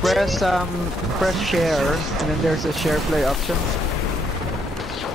press um press share and then there's a share play option.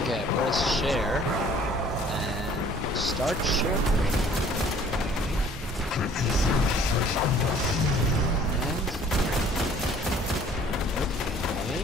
Okay, press share and start share play. And okay.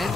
And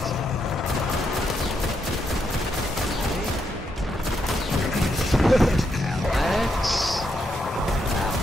Alex.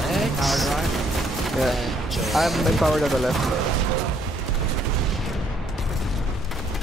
Alex. Alright. Yeah. I'm empowered on the left.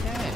Okay.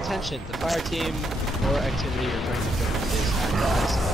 Attention, the fire team or activity you're trying to join is active.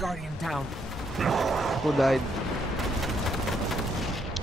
Guardian down. Who died?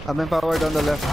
I'm empowered on the left.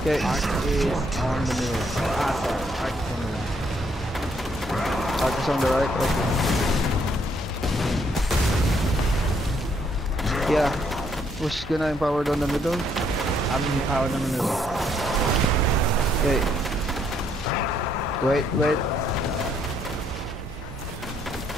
Okay. Arc is on the middle. Ah, sorry. Arc is on the left. Arc is on the right. Okay. Yeah. Who's gonna empowered on the middle? I'm empowered on the middle. Okay. Wait, wait.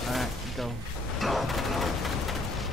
Alright, go.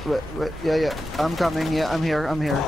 Wait, wait. Yeah, yeah. I'm coming. Yeah, I'm here. I'm here.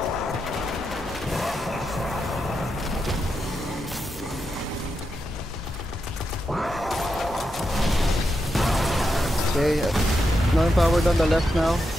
Okay. No empowered on the left now.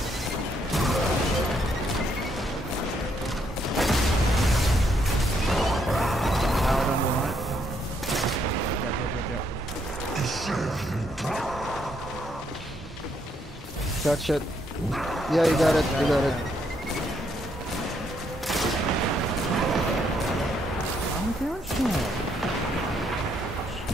Catch it. Yeah, you got it. You got it.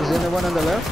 Is anyone on the left?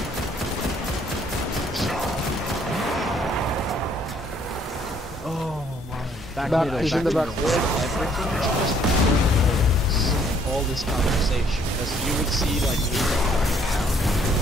Oh my. Back, Back, middle, he's in the back. middle. Everything just avoids all this conversation because you would see like me running around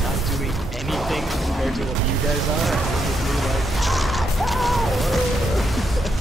not doing anything compared to what you guys are and it would be like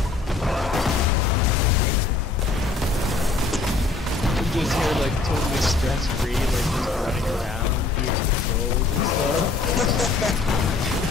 you just hear like totally stress free like just running around doing controls and stuff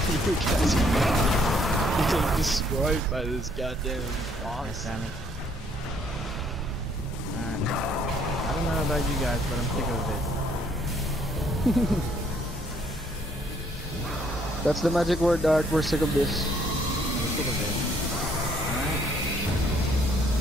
you guys are getting destroyed by this goddamn boss Damn it. Alright. I don't know about you guys, but I'm sick of this. That's the magic word, Art. We're sick of this. I'm sick of this. Alright.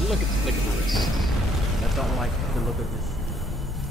Look at the flick of the wrist. I don't like the look of this.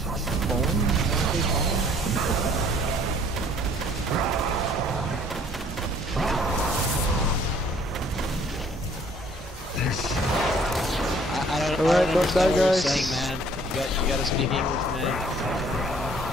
Phone? Wanna say phone? I, I don't, Alright, I don't don't understand what you're guys. saying, man. You, got, you gotta speak English, man.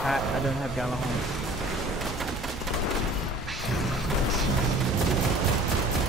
I, I don't have Gjallarhorn.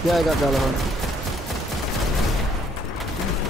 Yeah, I got Gjallarhorn.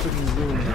Freaking ruined it.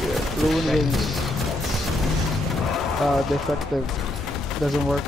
Yeah. Ruin wings. Uh, defective. Doesn't work.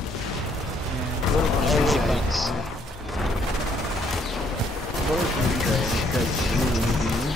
Yeah.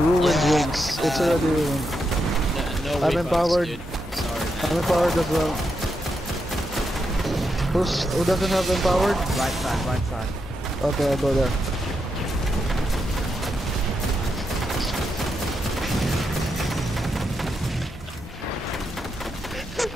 Ruined wings. Yeah, wings. It's already ruined. No, no I'm empowered. dude. Sorry. I'm empowered as well. Who's, who doesn't have empowered? Right side, right side. Okay, I'll go there.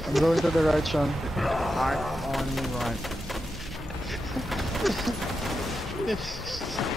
I'm going to the right, Sean. Arc on the right.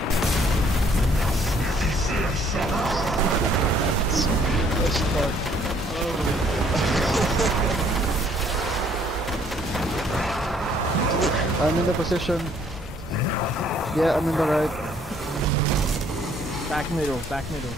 That's. I'm in the position. Yeah, I'm in the right. Back middle, back middle.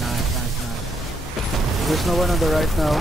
Nice, nice, nice. There's no one on the right now.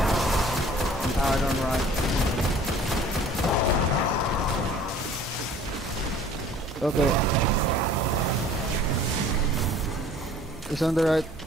Empowered on right. Okay. It's on the right.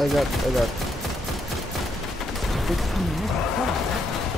I got, I got. 15 minutes? Fuck,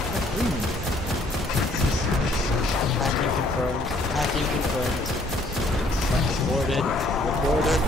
that's three minutes. Hacking confirmed. Hacking confirmed. Reported. Reported.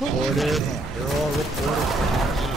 Reported. You're all reported for hacking.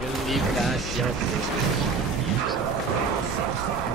Gonna leave that Yelp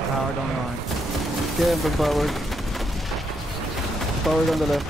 Power don't run. Okay, I'm powered. Powered on the left.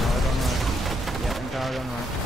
Power don't run. Yep, and power don't run.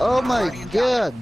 Oh my Guardian god!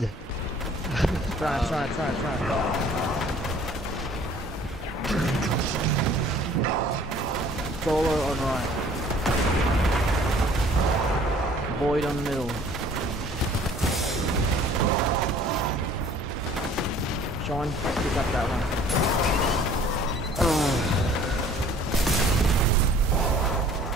Try, try, try, try. Solar on right. Void on the middle. Sean, pick up that one.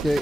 Okay,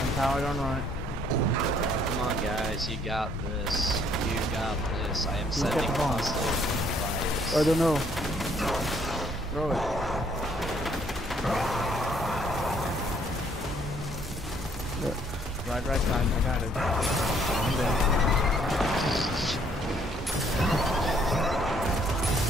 And power don't run. Come on, guys, you got this. You got this. I am got sending the bomb? hostile I don't know.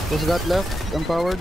Who's got left? Empowered?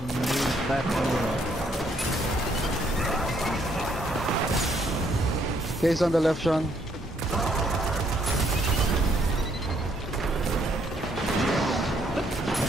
Move left and middle. Case on the left, Sean.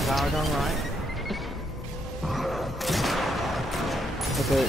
Power don't right. Okay.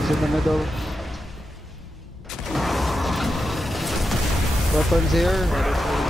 He's in the middle. Weapons here.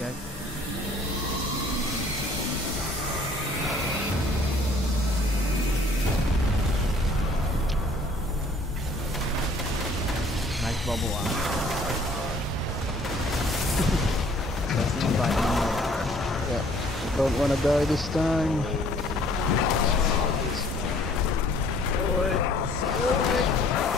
Hi guys. Nice bubble art. That's invite me. Yeah. Don't wanna die this time.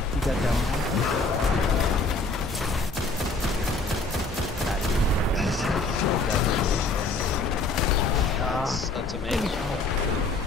Pat, you got one. That's, that's a tomato.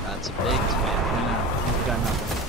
That's a big tomato. you got nothing.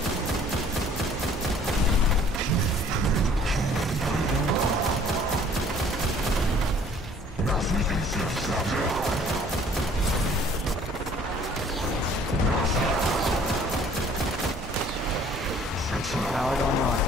powered or not?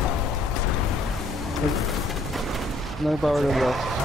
No powered or not.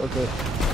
Okay.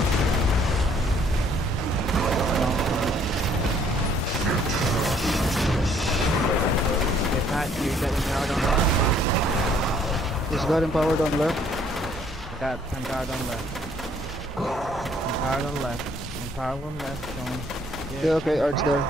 Pat, you got empowered on left. Just got empowered on left. I got empowered on left. Empowered on left. Empowered on left, Sean. Yeah, okay, Arch there.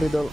Middle.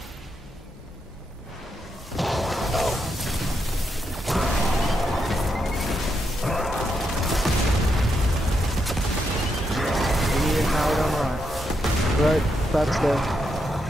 Pat's there.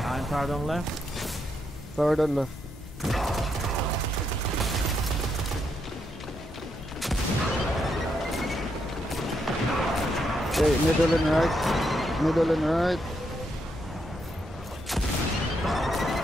I'm empowered on left. Powered on left. Okay, middle and right. Middle and right.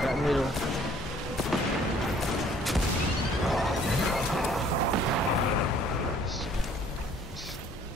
Got middle.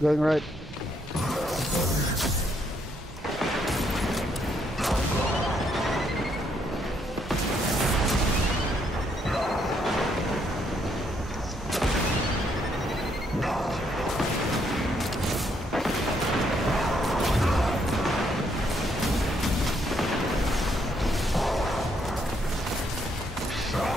Going right.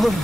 Oh.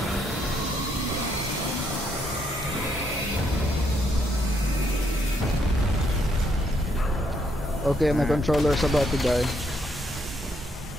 Okay, my controller's about to die.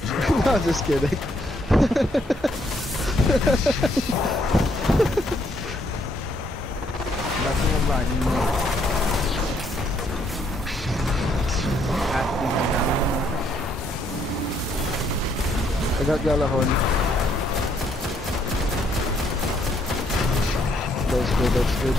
no, just kidding. And right. You I got Gjallarhorn. That's good, that's good.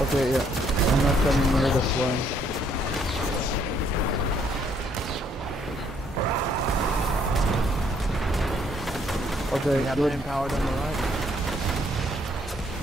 Okay, yeah. I'm not coming near the swarm. Okay, We have good. them empowered on the right.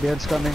Beard's coming.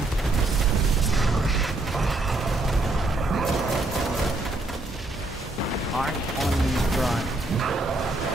Arc on the right.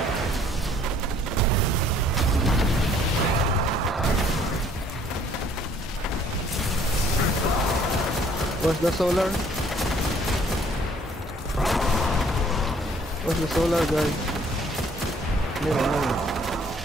What's the solar? What's the solar guy? Middle, middle.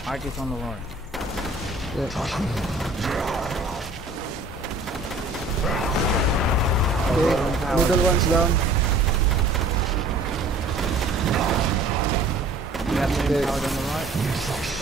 Arc is on the right. Yeah. Okay, middle one's down. We have Okay. empowered on the right.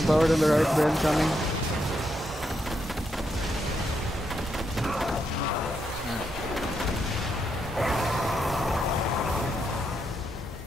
Powered on the right, Brent coming.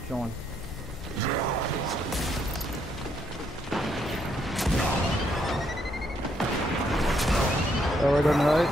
Sean. Powered on right.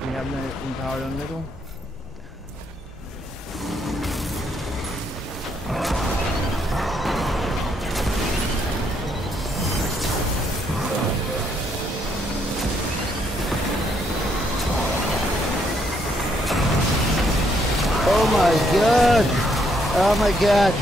We have them empowered on middle. Oh my god! Oh my god!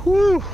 Whew!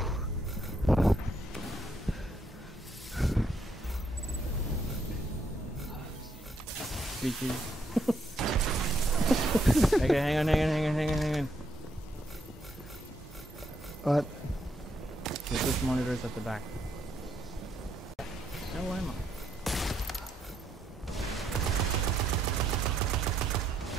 Speeches. okay, hang on, hang on, hang on, hang on, hang on. What? The push monitors at the back. No, where am I?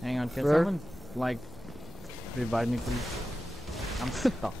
Hang on, can Where? someone like revive me please? I'm stuck.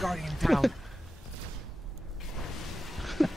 Guardian down.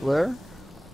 Where?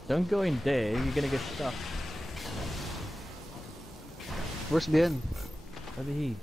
Don't go in there, you're gonna get stuck. Where's Bien? Over here.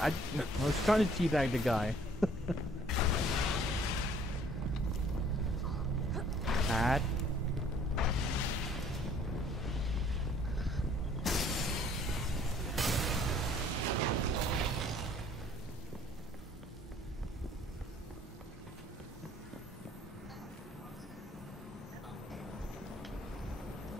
I, I was trying to teabag the guy. Pat.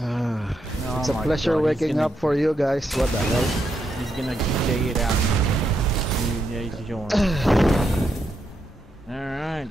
Ah, Oh it's a my pleasure God, waking gonna- up for you guys. What the hell? He's gonna dig it out. Yeah, he's joined. Alright.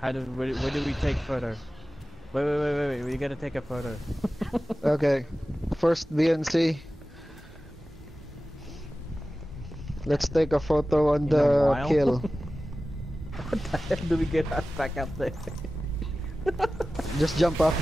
How do where, where do we take photo? Wait, wait, wait, wait, wait. We gotta take a photo. Okay. First VNC. Let's take a photo on In the kill. what the hell do we get us back up there? Just jump up.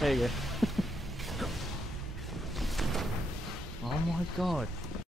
There you go. Oh my god.